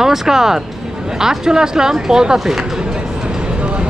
নমস্কার। আজ চলে আসলাম পলতাতে।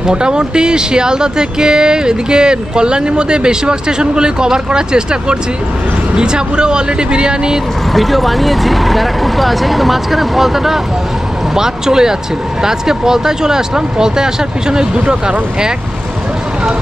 মোটামুটি শিয়ালদা থেকে এদিকে কল্যাণীর মধ্যে বেশিরভাগ স্টেশনগুলি কভার করার চেষ্টা করছি। গিছাপুরেও অলরেডি বিরিয়ানির ভিডিও বানিয়েছি, ব্যারাকপুর তো আছে কিন্তু মাঝখানে পলতাটা বাদ চলে যাচ্ছিল। তা আজকে পলতায় চলে আসলাম। পলতায় আসার পিছনে দুটো কারণ। এক,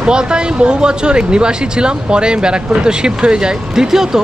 পলতায় আমি বহু বছর নিবাসী ছিলাম। পরে আমি ব্যারাকপুরে তো শিফট হয়ে যাই। দ্বিতীয়ত,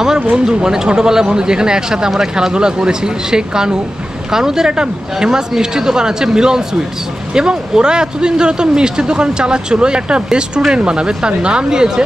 আমার বন্ধু মানে ছোটোবেলার বন্ধু, যেখানে একসাথে আমরা খেলাধুলা করেছি সেই কানু। কানুদের একটা ফেমাস মিষ্টির দোকান আছে মিলন সুইটস। এবং ওরা এতদিন ধরে তো মিষ্টির দোকান চালাচ্ছিল একটা রেস্টুরেন্ট বানাবে, তার নাম দিয়েছে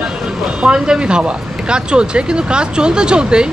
পাঞ্জাবি ধাবা। কাজ চলছে, কিন্তু কাজ চলতে চলতেই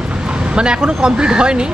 মানে এখনও কমপ্লিট হয়নি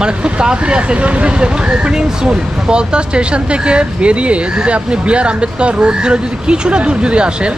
মানে খুব তাড়াতাড়ি আসে এই জন্য দেখুন ওপেনিং সুন পলতা স্টেশন থেকে বেরিয়ে যদি আপনি বিআর আম্বেদকর রোড ধরে যদি কিছুটা দূর যদি আসেন,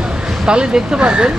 তাহলে দেখতে পারবেন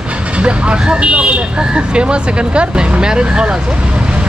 যে আশা বিলা একটা খুব ফেমাস এখানকার ম্যারেজ হল আছে।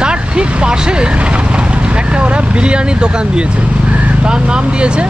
তার ঠিক পাশেই একটা ওরা বিরিয়ানির দোকান দিয়েছে। তার নাম দিয়েছে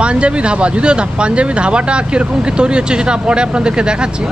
পাঞ্জাবি ধাবা। যদিও পাঞ্জাবি ধাবাটা কীরকম কী তৈরি হচ্ছে সেটা পরে আপনাদেরকে দেখাচ্ছি।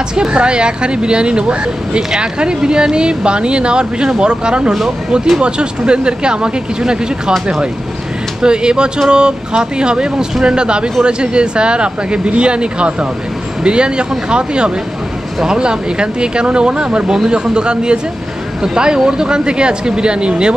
আজকে প্রায় এক হাঁড়ি বিরিয়ানি নেব। এই এক হাঁড়ি বিরিয়ানি বানিয়ে নেওয়ার পিছনে বড় কারণ হলো, প্রতি বছর স্টুডেন্টদেরকে আমাকে কিছু না কিছু খাওয়াতে হয়। তো এবছরও খাওয়াতেই হবে এবং স্টুডেন্টরা দাবি করেছে যে, স্যার, আপনাকে বিরিয়ানি খাওয়াতে হবে। বিরিয়ানি যখন খাওয়াতেই হবে, তো ভাবলাম এখান থেকে কেন নেব না? আমার বন্ধু যখন দোকান দিয়েছে তো তাই ওর দোকান থেকে আজকে বিরিয়ানি নেব।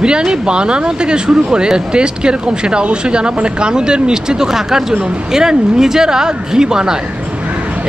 বিরিয়ানি বানানো থেকে শুরু করে টেস্ট কীরকম সেটা অবশ্যই জানা মানে কানুদের মিষ্টি তো থাকার জন্য এরা নিজেরা ঘি বানায়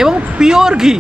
এবং পিওর ঘি।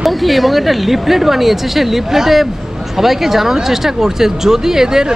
এবং কি, এবং এটা লিফলেট বানিয়েছে। সেই লিফলেটে সবাইকে জানানোর চেষ্টা করছে, যদি এদের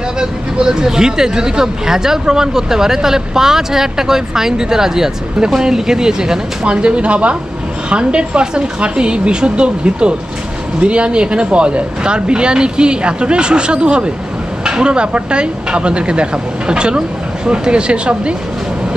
ঘিতে যদি কেউ ভেজাল প্রমাণ করতে পারে, তাহলে পাঁচ হাজার টাকা ওই ফাইন দিতে রাজি আছে। দেখুন লিখে দিয়েছে এখানে, পাঞ্জাবি ধাবা হান্ড্রেড পার্সেন্ট খাঁটি, বিশুদ্ধ ঘিতর বিরিয়ানি এখানে পাওয়া যায়। তার বিরিয়ানি কি এতটাই সুস্বাদু হবে? পুরো ব্যাপারটাই আপনাদেরকে দেখাবো। তো চলুন, শুরু থেকে শেষ অবধি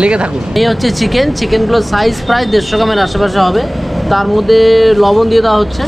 লেগে থাকুন। এই হচ্ছে চিকেন চিকেনগুলোর সাইজ প্রায় দেড়শো গ্রামের আশেপাশে হবে। তার মধ্যে লবণ দিয়ে দেওয়া হচ্ছে।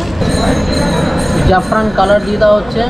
জাফরান কালার দিয়ে দেওয়া হচ্ছে।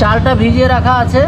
চালটা ভিজিয়ে রাখা আছে।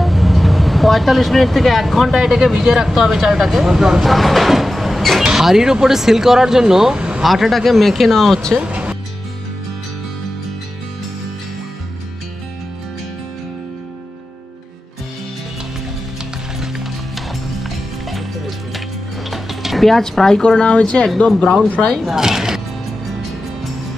পঁয়তাল্লিশ মিনিট থেকে এক ঘণ্টা এটাকে ভিজিয়ে রাখতে হবে চালটাকে। হাড়ির উপরে সিল করার জন্য আটাটাকে মেখে নেওয়া হচ্ছে। পেঁয়াজ ফ্রাই করে নেওয়া হয়েছে, একদম ব্রাউন ফ্রাই।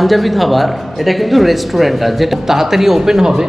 পাঞ্জাবি ধাবার এটা কিন্তু রেস্টুরেন্ট আর যেটা তাড়াতাড়ি ওপেন হবে।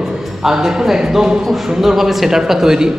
আর দেখুন একদম খুব সুন্দরভাবে সেট তৈরি।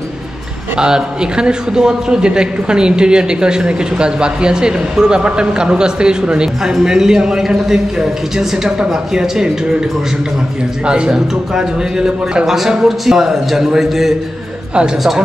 আর এখানে শুধুমাত্র যেটা একটুখানি ইন্টেরিয়ার ডেকোরেশনের কিছু কাজ বাকি আছে এটা পুরো ব্যাপারটা আমি কারোর কাছ থেকেই শুনে নিই। মেনলি আমার এখানটাতে কিচেন সেটআপটা বাকি আছে ইন্টেরিয়র ডেকোরেশনটা বাকি আছে। এই আচ্ছা। দুটো কাজ হয়ে গেলে পরে আশা করছি জানুয়ারিতে আচ্ছা তখন।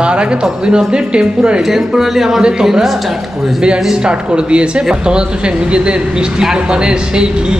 তার আগে ততদিন অবধি টেম্পোরারি আমার বিরিয়ানি তোমরা start করেছে। বিরিয়ানি স্টার্ট করে দিয়েছে তোমরা তো সেই নিজেদের মিষ্টি। দোকানের সেই ঘি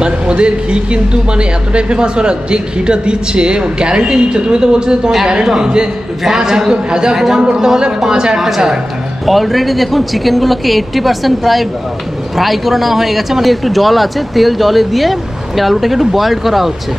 মানে ওদের ঘি কিন্তু মানে এতটাই ফেমাস ওরা যে ঘিটা দিচ্ছে ও গ্যারান্টি দিচ্ছে তুমি তো বলছো যে তোমার। গ্যারান্টি যে পাঁচ ভেজাল প্রমাণ করতে হলে পাঁচ হাজার টাকা অলরেডি দেখুন চিকেনগুলোকে এইট্টি পার্সেন্ট প্রায় ফ্রাই করে নেওয়া হয়ে গেছে মানে একটু জল আছে তেল জলে দিয়ে আলুটাকে একটু বয়েল করা হচ্ছে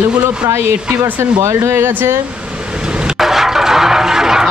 আলুগুলো প্রায় এইট্টি পার্সেন্ট বয়েলড হয়ে গেছে।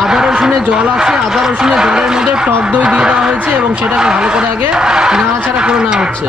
আদা রসুনের জল আছে, আদা রসুনের জলের মধ্যে টক দই দিয়ে দেওয়া হয়েছে এবং সেটাকে ভালো করে আগে নাড়াচাড়া করে নেওয়া হচ্ছে।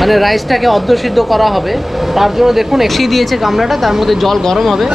মানে রাইসটাকে অর্ধসিদ্ধ করা হবে। তার জন্য দেখুন, এসি দিয়েছে গামলাটা, তার মধ্যে জল গরম হবে।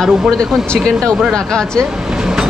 আর উপরে দেখুন, চিকেনটা উপরে রাখা আছে।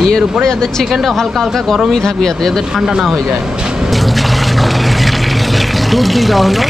ইয়ের উপরে, যাতে চিকেনটা হালকা হালকা গরমই থাকবে, যাতে যাতে ঠান্ডা না হয়ে যায়। দুধ দিয়ে দেওয়া হলো।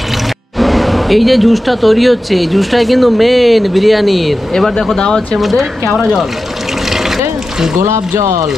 এই যে জুসটা তৈরি হচ্ছে, এই জুসটাই কিন্তু মেন বিরিয়ানির। এবার দেখো দেওয়া হচ্ছে মধ্যে কেওড়া জল গোলাপ জল।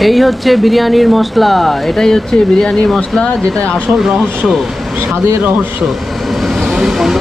এই হচ্ছে বিরিয়ানির মশলা, এটাই হচ্ছে বিরিয়ানির মশলা যেটা আসল রহস্য, স্বাদের রহস্য।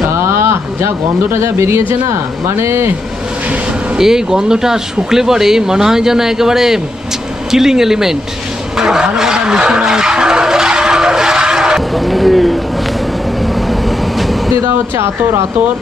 আহ, যা গন্ধটা যা বেরিয়েছে না মানে এই গন্ধটা শুকলে পরে মনে হয় যেন একেবারে কিলিং এলিমেন্ট ভালো কথা মিশিয়ে দিয়ে দেওয়া হচ্ছে আতর আতর।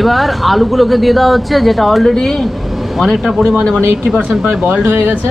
এবার আলুগুলোকে দিয়ে দেওয়া হচ্ছে, যেটা অলরেডি অনেকটা পরিমাণে মানে এইট্টি পার্সেন্ট প্রায় বয়েলড হয়ে গেছে।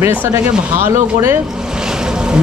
বেরেস্তাটাকে ভালো করে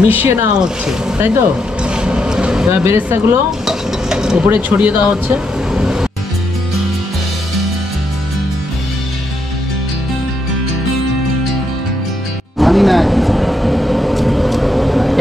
মিশিয়ে নেওয়া হচ্ছে তাই তো? এবার বেরেস্তাগুলো উপরে ছড়িয়ে দেওয়া হচ্ছে।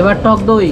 এবার টক দই।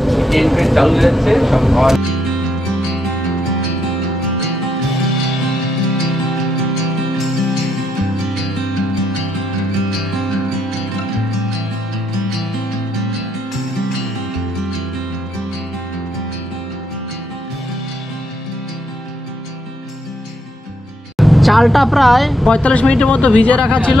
চালটা প্রায় পঁয়তাল্লিশ মিনিটের মতো ভিজে রাখা ছিল।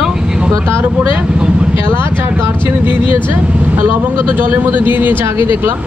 তো তার উপরে এলাচ আর দারচিনি দিয়ে দিয়েছে। আর লবঙ্গ তো জলের মধ্যে দিয়ে দিয়েছে আগে দেখলাম।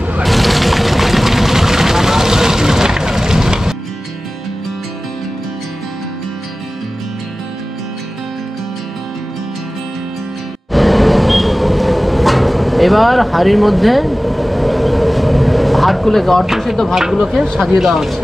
এবার হাড়ির মধ্যে ভাতগুলোকে, অর্ধ সেদ্ধ ভাতগুলোকে সাজিয়ে দেওয়া হচ্ছে।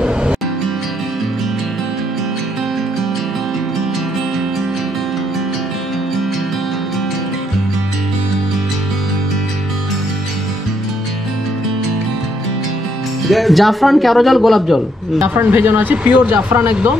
জাফরান ক্যারো জল গোলাপ জল। জাফরান ভেজানো আছে পিওর জাফরান একদম।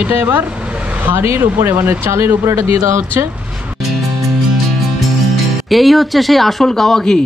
এটা এবার হাড়ির উপরে মানে চালের উপরে এটা দিয়ে দেওয়া হচ্ছে। এই হচ্ছে সেই আসল গাওয়া ঘি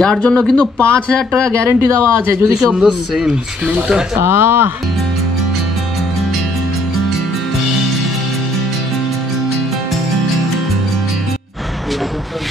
যার জন্য কিন্তু পাঁচ হাজার টাকা গ্যারেন্টি দেওয়া আছে যদি কেউ আহ!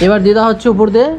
এবার দিয়ে দেওয়া হচ্ছে উপর দিয়ে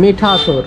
মিঠা আতর।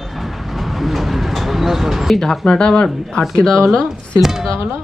এই ঢাকনাটা আবার আটকে দেওয়া হলো সিল্ক দেওয়া হলো।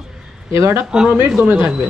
এবার এটা পনেরো মিনিট দমে থাকবে।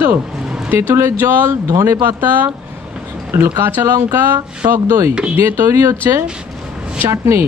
তো, তেঁতুলের জল, ধনে পাতা, কাঁচা লঙ্কা, টক দই দিয়ে তৈরি হচ্ছে চাটনি।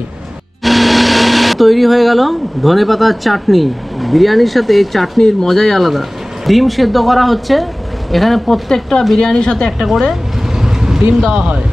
তৈরি হয়ে গেল ধনে পাতার চাটনি। বিরিয়ানির সাথে এই চাটনির মজাই আলাদা। ডিম সেদ্ধ করা হচ্ছে। এখানে প্রত্যেকটা বিরিয়ানির সাথে একটা করে ডিম দেওয়া হয়।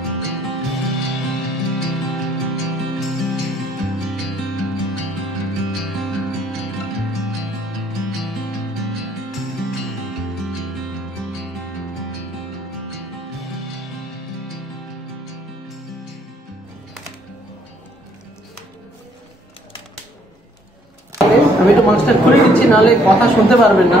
একটু মাছটা খুলে দিচ্ছি নাহলে কথা শুনতে পারবেন না।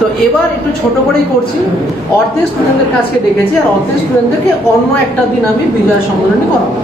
তো এবার একটু ছোট করেই করছি। অর্ধেক স্টুডেন্টদের কাছকে ডেকেছি, আর অর্ধেক স্টুডেন্টদেরকে অন্য একটা দিন আমি বিজয় সম্মেলনী করাবো।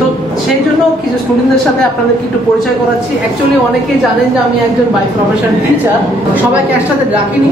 তো সেই জন্য কিছু স্টুডেন্টদের সাথে আপনাদেরকে একটু পরিচয় করাচ্ছি। অ্যাকচুয়ালি অনেকেই জানেন যে আমি একজন বাই প্রফেশন টিচার সবাইকে একসাথে ডাকিনি।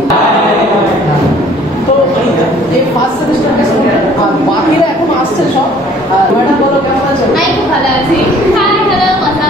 তো এই ফার্স্ট সেমিস্টারকে আর বাকিরা এখন আসছে সব আর ম্যাডাম বলো কেমন আছেন আমি খুব ভালো আছি হাই হ্যালো কথা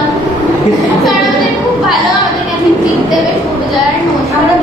স্যার আমাদের খুব ভালো আমাদের কাছে চিনতে বেশ পূজার আমরা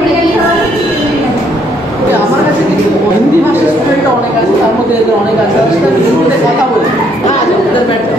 আমার কাছে কিছু হিন্দি ভাষার স্টুডেন্ট অনেক আছে তার মধ্যে এদের অনেক আছে তাদের সাথে আমি হিন্দিতে কথা বলি হ্যাঁ এদের ব্যাটে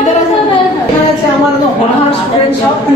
এদের আছে এখানে আছে আমার একদম হোনহার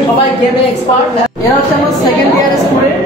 সবাই গেমে এক্সপার্ট এরা হচ্ছে সেকেন্ড ইয়ারের স্টুডেন্ট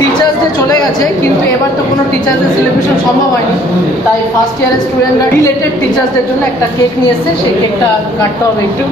টিচার্স ডে চলে গেছে, কিন্তু এবার তো কোনো টিচার্স সেলিব্রেশন সম্ভব হয়নি। তাই ফার্স্ট ইয়ারের স্টুডেন্টরা রিলেটেড টিচার্সদের জন্য একটা কেক নিয়ে এসেছে, সেই কেকটা কাটতে হবে একটু।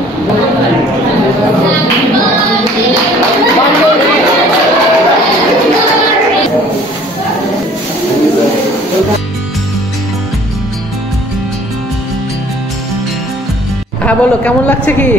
হ্যাঁ বলো কেমন লাগছে কি?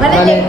মানে মানে-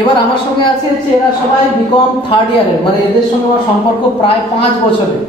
এবার আমার সঙ্গে আছে হচ্ছে এরা সবাই বিকম থার্ড ইয়ারের মানে এদের সঙ্গে আমার সম্পর্ক প্রায় পাঁচ বছরের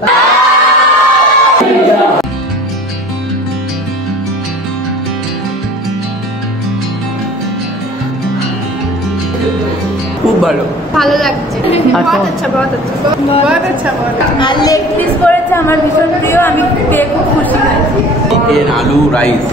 ভালো। ভালো লাগছে। আচ্ছা। বহুত আচ্ছা বহুত আচ্ছা বহুত আচ্ছা বহুত আর লেগ পিস করেছে আমার ভীষণ প্রিয় আমি পেয়ে খুব খুশি হয়েছি। চিকেন আলু রাইস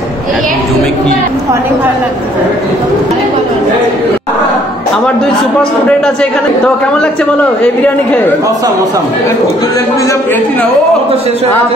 জমে কি? অনেক ভালো লাগছে। আমার দুই সুপার স্টুডেন্ট আছে এখানে। তো কেমন লাগছে বলো এই বিরিয়ানি খেয়ে? হয়ে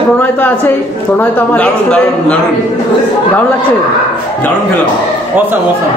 প্রণয় তো আছেই। প্রণয় তো আমার দারুণ লাগছে? দারুণ খেলাম। Awesome awesome.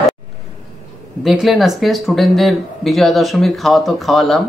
দেখলেন আজকে স্টুডেন্টদের বিজয়া দশমীর খাওয়া তো খাওয়ালাম,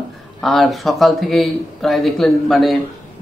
আর সকাল থেকেই প্রায় দেখলেন মানে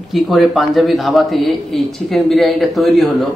কি করে পাঞ্জাবি ধাবাতে এই চিকেন বিরিয়ানিটা তৈরি হলো।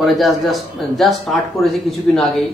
ওরা জাস্ট জাস্ট জাস্ট স্টার্ট করেছে কিছুদিন আগেই।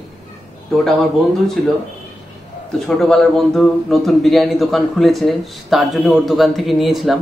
তো ওটা আমার বন্ধু ছিল। তো ছোটোবেলার বন্ধু নতুন বিরিয়ানি দোকান খুলেছে, তার জন্য ওর দোকান থেকে নিয়েছিলাম।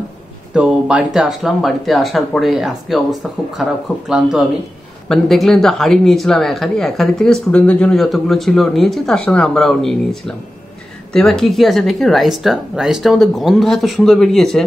তো বাড়িতে আসলাম, বাড়িতে আসার পরে আজকে অবস্থা খুব খারাপ, খুব ক্লান্ত আমি। মানে দেখলেন তো হাড়ি নিয়েছিলাম এক হাড়ি এক হাড়ি থেকে স্টুডেন্টদের জন্য যতগুলো ছিল নিয়েছি, তার সঙ্গে আমরাও নিয়ে নিয়েছিলাম। তো এবার কী কী আছে দেখি? রাইসটা রাইসটার মধ্যে গন্ধ এত সুন্দর বেরিয়েছে।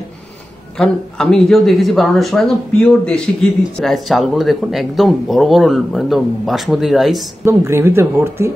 কারণ আমি নিজেও দেখেছি বানানোর সময়, একদম পিওর দেশি ঘি দিচ্ছে। রাইস চালগুলো দেখুন, একদম বড় বড়, একদম বাসমতি রাইস একদম গ্রেভিতে ভর্তি।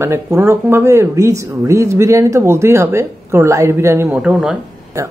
মানে কোনো রকম ভাবে রিচ রিচ বিরিয়ানি তো বলতেই হবে, কোনো লাইট বিরিয়ানি মোটেও নয়।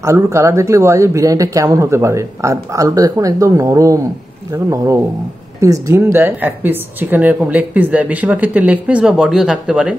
আলুর কালার দেখলে বোঝা যায় বিরিয়ানিটা কেমন হতে পারে। আর আলুটা দেখুন, একদম নরম, দেখুন নরম। পিস ডিম দেয়, এক পিস চিকেন এরকম লেগ পিস দেয়। বেশিরভাগ ক্ষেত্রে লেগ পিস বা বডিও থাকতে পারে।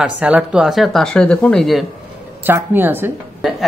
আর স্যালাড তো আছে। আর তার সাথে দেখুন, এই যে চাটনি আছে।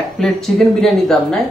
এক প্লেট চিকেন বিরিয়ানির দাম নেয়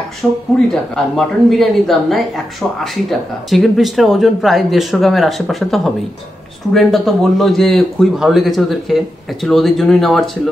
একশো কুড়ি টাকা। আর মাটন বিরিয়ানির দাম নেয় একশো আশি টাকা। চিকেন পিসটার ওজন প্রায় দেড়শো গ্রামের আশেপাশে তো হবেই। স্টুডেন্টরা তো বলল যে, খুবই ভালো লেগেছে ওদের খেয়ে। অ্যাকচুয়ালি ওদের জন্যই নেওয়ার ছিল।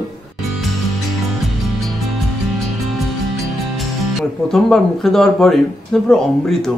প্রথমবার মুখে দেওয়ার পরে পুরো অমৃত।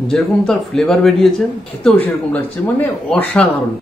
যেরকম তার ফ্লেভার বেরিয়েছে, খেতেও সেরকম লাগছে মানে অসাধারণ।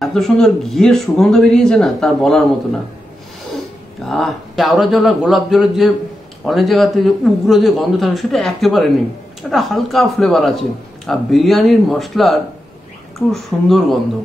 এত সুন্দর ঘিয়ের সুগন্ধ বেরিয়েছে না, তার বলার মতো না। আহ, কেওড়া জল আর গোলাপ জলের যে অনেক জায়গাতে যে উগ্র যে গন্ধ থাকে, সেটা একেবারে নেই। একটা হালকা ফ্লেভার আছে। আর বিরিয়ানির মশলার খুব সুন্দর গন্ধ।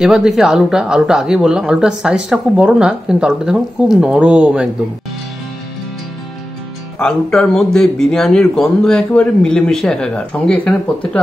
এবার দেখি আলুটা আলুটা আগেই বললাম, আলুটার সাইজটা খুব বড় না, কিন্তু আলুটা দেখুন খুব নরম একদম। আলুটার মধ্যে বিরিয়ানির গন্ধ একেবারে মিলেমিশে একাকার। সঙ্গে এখানে প্রত্যেকটা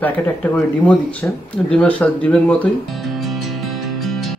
প্যাকেট একটা করে ডিমও দিচ্ছে। ডিমের সাথে ডিমের মতোই।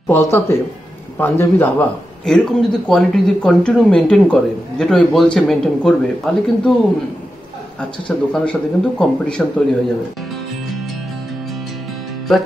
পলতাতে পাঞ্জাবি ধাবা, এরকম যদি কোয়ালিটি যদি কন্টিনিউ মেনটেন করে, যেটা ওই বলছে মেনটেন করবে, তাহলে কিন্তু আচ্ছা আচ্ছা দোকানের সাথে কিন্তু কম্পিটিশন তৈরি হয়ে যাবে।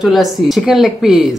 চলে আসছি চিকেন লেগ পিস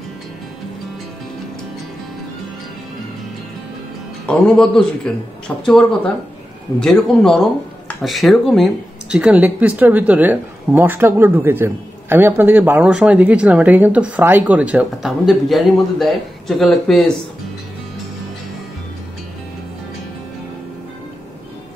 অনবদ্য চিকেন সবচেয়ে বড় কথা যেরকম নরম আর সেরকমই চিকেন লেগ পিসটার ভিতরে মশলাগুলো ঢুকেছে আমি আপনাদেরকে বানানোর সময় দেখেছিলাম এটাকে কিন্তু ফ্রাই করেছে। তার মধ্যে বিরিয়ানির মধ্যে দেয় চিকেন লেগ পিস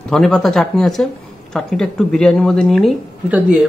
ধনে পাতা চাটনি আছে, চাটনিটা একটু বিরিয়ানির মধ্যে নিয়ে নিই এটা দিয়ে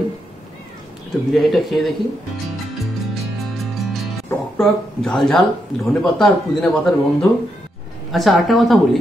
একটু বিরিয়ানিটা খেয়ে দেখি। টক টক, ঝাল ঝাল, ধনে পাতা আর পুদিনা পাতার গন্ধ। আচ্ছা আরেকটা কথা বলি।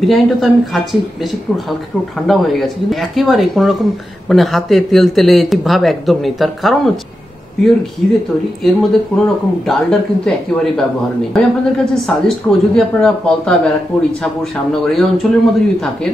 বিরিয়ানিটা তো আমি খাচ্ছি, বেশি একটু হালকা একটু ঠান্ডা হয়ে গেছে, কিন্তু একেবারে কোনো রকম মানে হাতে তেল তেলে ভাব একদম নেই। তার কারণ হচ্ছে পিওর ঘিরে তৈরি, এর মধ্যে কোনো রকম ডালডার কিন্তু একেবারেই ব্যবহার নেই। আমি আপনাদের কাছে সাজেস্ট করব, যদি আপনারা পলতা, ব্যারাকপুর ইচ্ছাপুর শ্যামনগর এই অঞ্চলের মধ্যে যদি থাকেন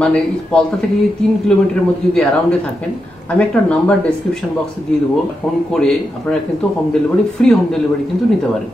মানে পলতা থেকে যদি তিন কিলোমিটারের মধ্যে যদি অ্যারাউন্ডে থাকেন, আমি একটা নাম্বার ডেসক্রিপশন বক্সে দিয়ে দেবো ফোন করে আপনারা কিন্তু home delivery free home delivery কিন্তু নিতে পারেন।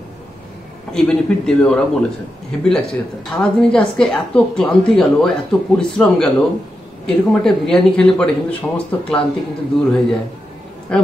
এই বেনিফিট দেবে ওরা বলেছে। হেভি লাগছে খেতে। সারাদিনে যে আজকে এত ক্লান্তি গেল, এত পরিশ্রম গেল, এরকম একটা বিরিয়ানি খেলে পরে কিন্তু সমস্ত ক্লান্তি কিন্তু দূর হয়ে যায়।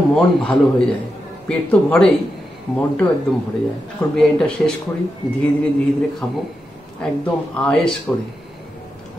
মন ভালো হয়ে যায়। পেট তো ভরেই, মনটাও একদম ভরে যায়। এখন বিরিয়ানিটা শেষ করি, ধীরে ধীরে ধীরে ধীরে খাব। একদম আয়েস করে।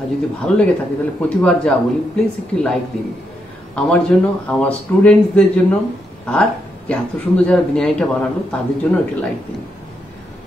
আর যদি ভালো লেগে থাকে, তাহলে প্রতিবার যা বলি প্লিজ একটি লাইক দিন। আমার জন্য, আমার স্টুডেন্টসদের জন্য, আর এত সুন্দর যারা বিরিয়ানিটা বানালো, তাদের জন্য একটি লাইক দিন।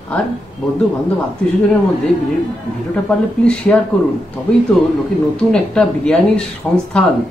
আর বন্ধু বান্ধব আত্মীয় স্বজনের মধ্যে ভিডিও- ভিডিওটা পারলে প্লিজ শেয়ার করুন। তবেই তো লোকে নতুন একটা বিরিয়ানির সংস্থান,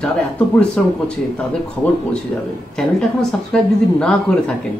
যারা এত পরিশ্রম করছে, তাদের খবর পৌঁছে যাবে। চ্যানেলটা এখনও সাবস্ক্রাইব যদি না করে থাকেন,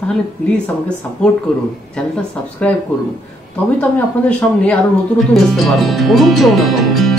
তাহলে প্লিজ আমাকে সাপোর্ট করুন। চ্যানেলটা সাবস্ক্রাইব করুন। তবেই তো আমি আপনাদের সামনে আরও নতুন নতুন আসতে পারব। অনুপ্রেরণা পাবো।